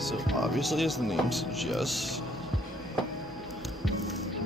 So obviously, as the name suggests,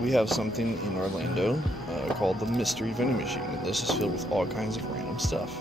we have something in Orlando uh, called the Mystery Vending Machine, and this is filled with all kinds of random stuff.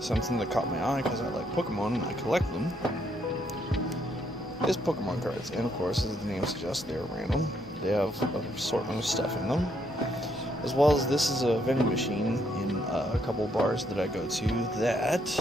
Something that caught my eye because I like Pokemon and I collect them is Pokemon cards, and of course, as the name suggests, they're random. They have an assortment of stuff in them, as well as this is a vending machine in uh, a couple bars that I go to that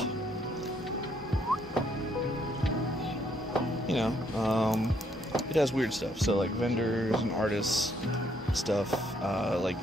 know, um, it has weird stuff. So like vendors and artists stuff, uh, like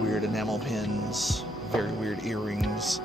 weird enamel pins, very weird earrings,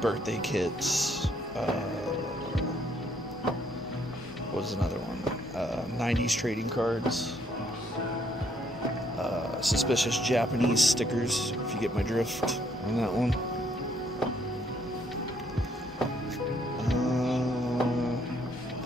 birthday kits. Uh, what was another one? Uh, 90s trading cards. Uh, suspicious Japanese stickers, if you get my drift on that one.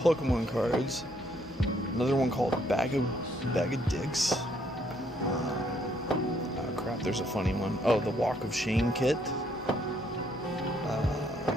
Pokemon cards. Another one called Bag of Bag of Dicks. Uh, oh crap, there's a funny one. Oh, the Walk of Shame kit. Uh,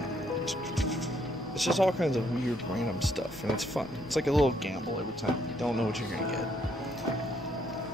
it's just all kinds of weird, random stuff, and it's fun. It's like a little gamble every time. You don't know what you're gonna get.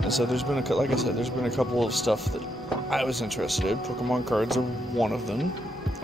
And so there's been a, like I said, there's been a couple of stuff that I was interested in. Pokemon cards are one of them.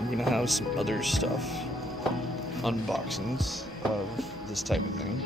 I'm gonna have some other stuff, unboxings this type of thing.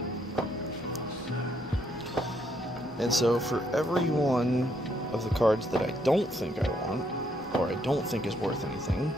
And so for every one of the cards that I don't think I want, or I don't think is worth anything,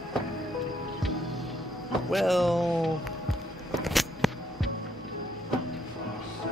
well,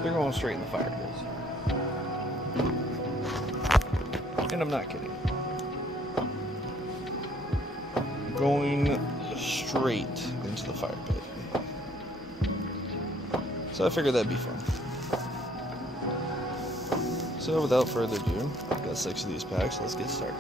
they're going straight in the fire. And I'm not kidding. Going straight into the fire pit. So I figured that'd be fun. So without further ado, I've got six of these packs. Let's get started.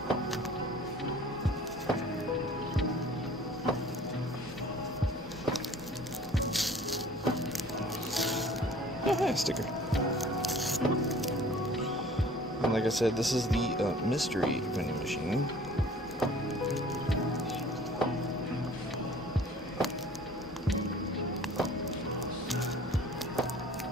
Sticker. And like I said, this is the uh, mystery vending machine.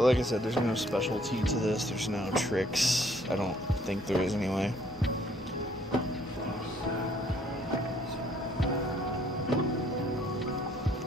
So like I said, there's no specialty to this. There's no tricks. I don't think there is anyway.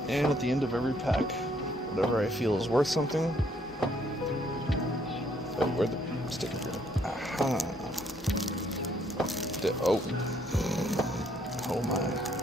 And at the end of every pack, whatever I feel is worth something. Oh, where'd the sticker go? Aha. The- oh. Oh my.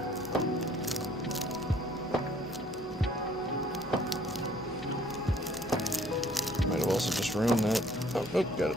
Ruined that. Oh, oh, got it.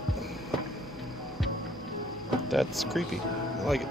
That's creepy. I like it.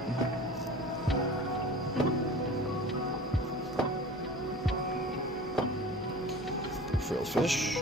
Frillish.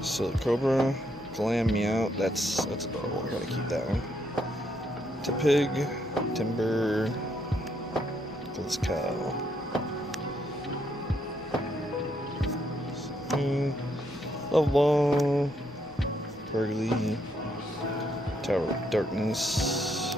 Silk cobra. Glameow. That's that's adorable. I gotta keep that one. To pig. Timburr. Let's cow. Ball, Purugly, Tower of Darkness,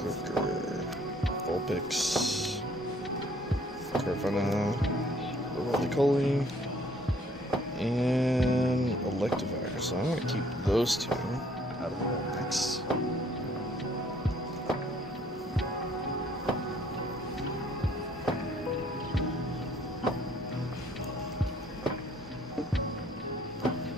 Gurker, Vulpix, Carvanha, and Electivire. So I'm going to keep those two. Out of the mix.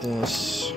This.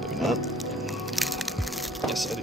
Maybe not. Yes, I do.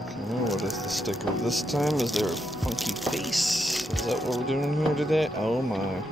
Okay, what is the sticker this time? Is there a funky face? Is that what we're doing here today? Oh my.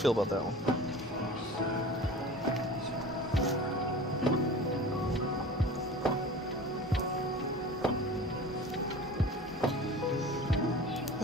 Feel about that one.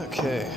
Okay.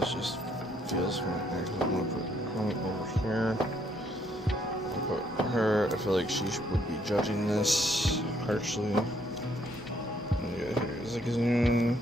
This just feels right. I'm gonna put over here. Put her. I feel like she would be judging this harshly. What do we got here?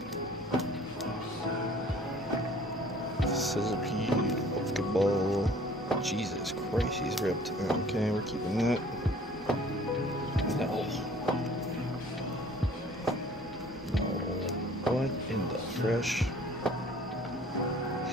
Fresh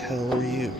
hell are you?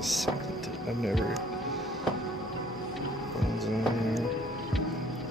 Second, I've never.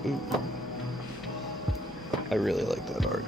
Ooh. I really like that art.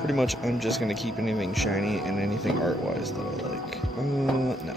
Pretty much, I'm just gonna keep anything shiny and anything art-wise that I like. Uh, no.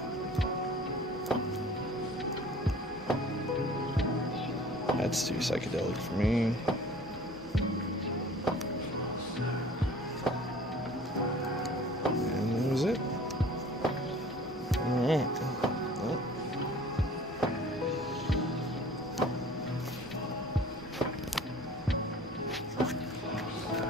That's too psychedelic for me.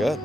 Case.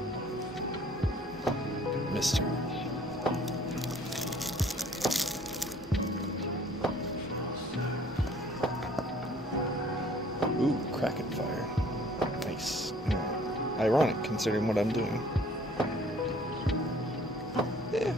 Mister. Ooh, Kraken Fire. Nice. Ironic considering what I'm doing. Yeah.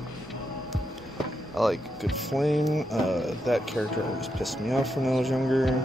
I like Good Flame. Uh, that character always pissed me off when I was younger.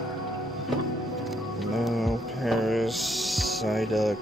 No, Paras, Psyduck,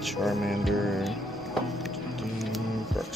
Charmander, Brock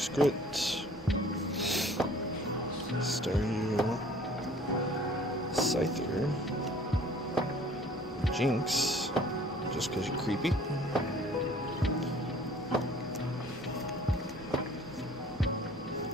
Staryu, Scyther, Jynx, just because you're creepy.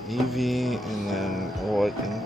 Eevee, and then what? in-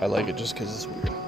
I like it just because it's weird.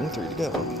Down, three to go.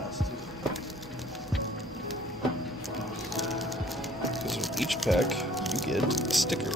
Last two. Because with each pack, you get a sticker.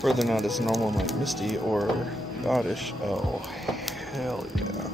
Whether or not it's normal like Misty or Oddish, oh, hell yeah.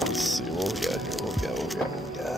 Let's see what we got here. What we got? What we got? What we got?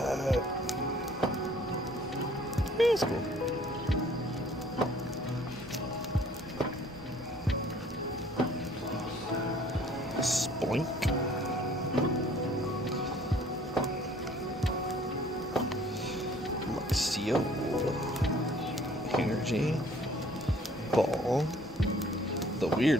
Yeah, that's cool.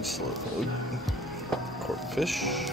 Weird. Corphish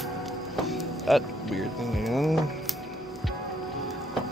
that weird thing again.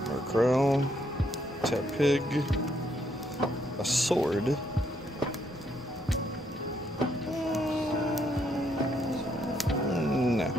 Murkrow, Tepig, a sword. Mm, No.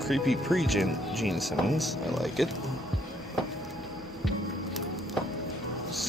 Creepy pre Gene Simmons. I like it.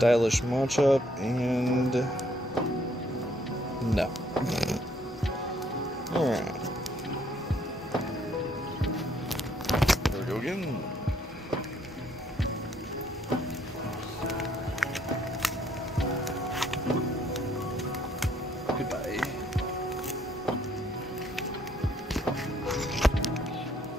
Stylish matchup and no.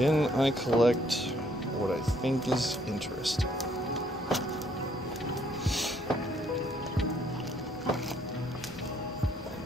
Again, I collect what I think is interesting.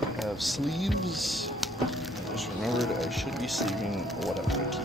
I have sleeves. I just remembered I should be sleeving what I'm going to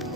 keep.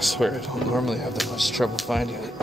I swear I don't normally have that much trouble finding it.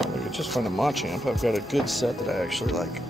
I could just find a Machamp, I've got a good set that I actually like.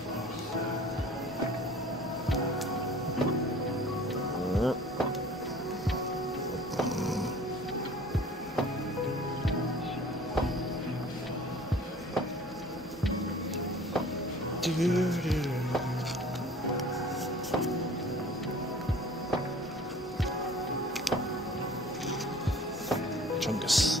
Chungus.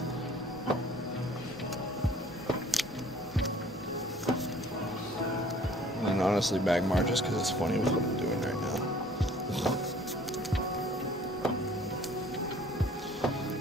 And honestly, Magmar just because it's funny with what I'm doing right now.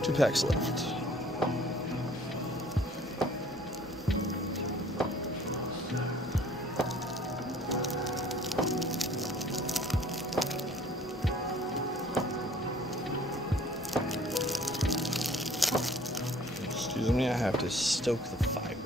Two packs left. Excuse me, I have to stoke the fire.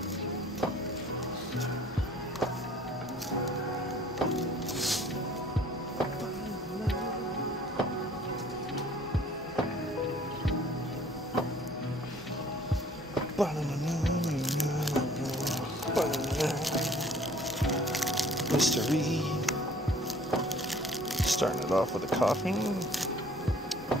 Off with a coffee.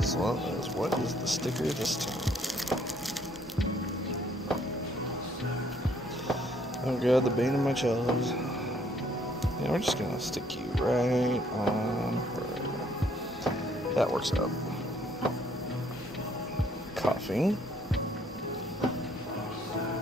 As well as what is the sticker this time? Oh god, the bane of my childhood. Yeah, we're just gonna stick you right on her. That works out. Koffing.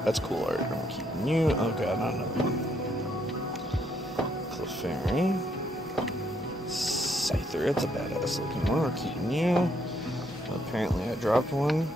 That's cool art. I'm keeping you. Oh god, not another one. Clefairy. It's a badass looking one. We're keeping you. Apparently I dropped one.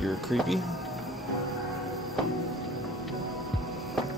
You're creepy.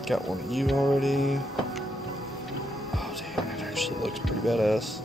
Got one of you already. Oh damn, it actually looks pretty badass.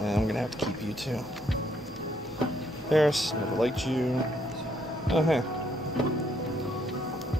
And I'm gonna have to keep you too. Paras, never liked you. Oh hey.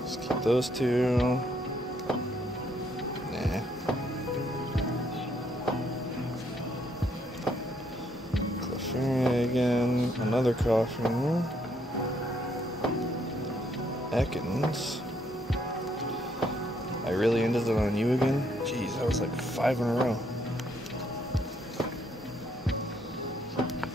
Let's keep those two. Another Koffing. Ekans. I really ended it on you again? Jeez, that was like five in a row.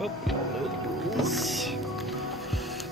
Oh, we all know the rules.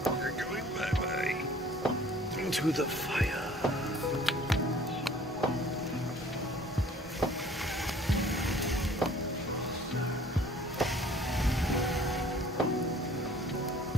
We're going bye-bye into the fire.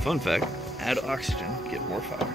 Fun fact, add oxygen, get more fire.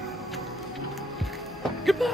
Goodbye.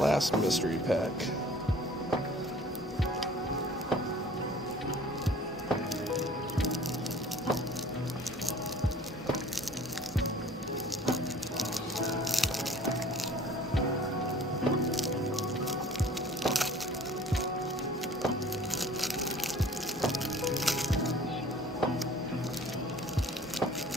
Last mystery pack.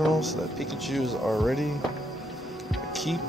Original, so that Pikachu is already a keep.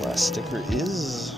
Last sticker is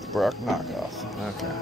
the Brock knockoff. Okay.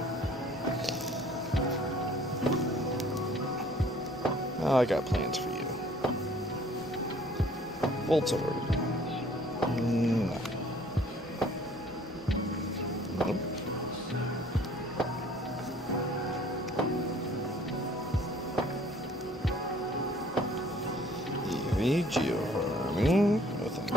Oh, I got plans for you. Voltorb.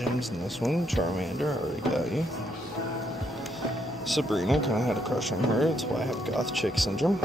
Gems in this one. Charmander, I already got you. Sabrina, kind of had a crush on her. That's why I have Goth Chick Syndrome.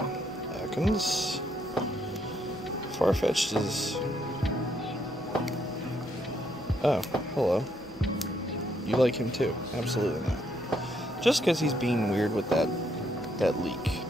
Atkins. Farfetch'd is. Oh, hello. You like him too? Absolutely not. Just because he's being weird with that that leak.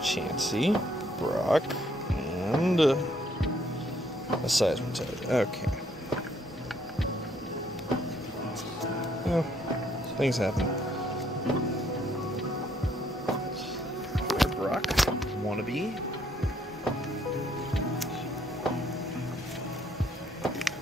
Chansey, Brock, and uh, a Seismitoad. Okay. Things happen. Brock, wannabe.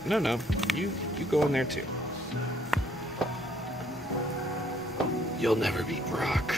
No, no, you you go in there too. You'll never beat Brock.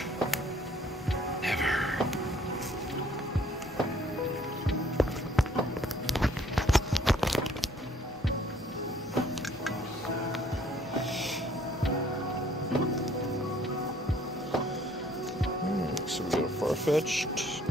Got.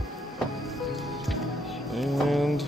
And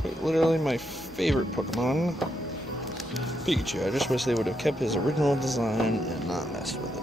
quite literally my favorite Pokemon. Pikachu. I just wish they would have kept his original design and not messed with it.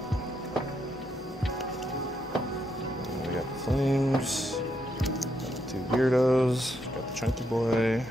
And we got the flames. Got the two weirdos. Got the chunky boy.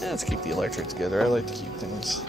Let's keep the electric together. I like to keep things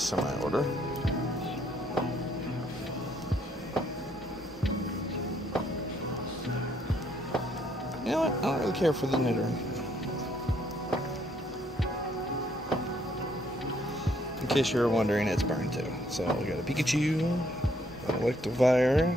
semi-order. You know what? I don't really care for the knitter. In case you're wondering, it's burned too. So we got a Pikachu, Electivire,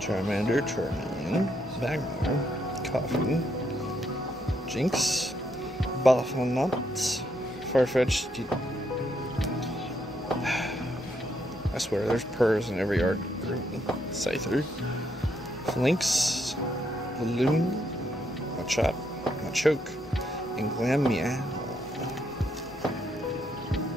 Charmander, Charmander, Magmar, Koffing, Jynx, Balafonot, Farfetch'd I swear, there's purrs in every yard. Scyther, Flinks, Loon, Machop, Machoke, and Glameow.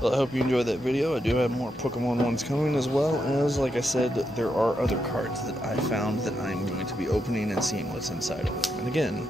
Well, I hope you enjoyed that video. I do have more Pokemon ones coming as well as, like I said, there are other cards that I found that I'm going to be opening and seeing what's inside of them. And again,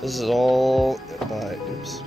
this is all by, oops,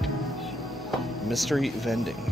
Mystery Vending.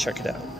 Check it out.